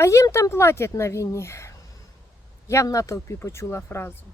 А їм там платять на війні. Я в натовпі почула фразу.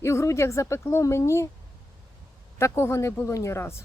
І в грудях запекло мені, такого не було ні разу.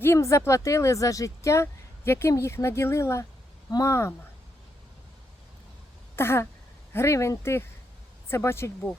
Їм заплатили за життя, яким їх наділила мама. Та гривень тих це бачить Бог.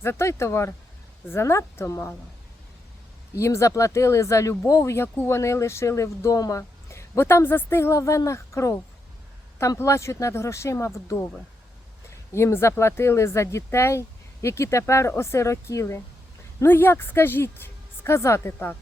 За той товар занадто мало. Їм заплатили за любов, яку вони лишили вдома, бо там застигла в венах кров, там плачуть над грошима вдови. Їм заплатили за дітей, які тепер осиротіли. Ну як скажіть, сказати так,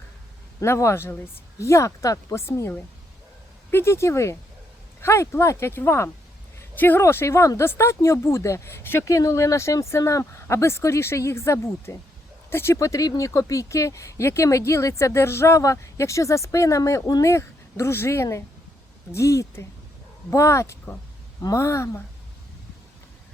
наважились, як так посміли? Підіть і ви, хай платять вам. Чи грошей вам достатньо буде, що кинули нашим синам, аби скоріше їх забути? Та чи потрібні копійки, якими ділиться держава, якщо за спинами у них дружини, діти, батько, мама?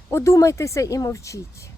Одумайтеся і мовчіть,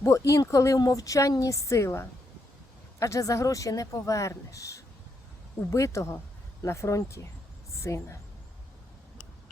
бо інколи в мовчанні сила, адже за гроші не повернеш убитого на фронті сина.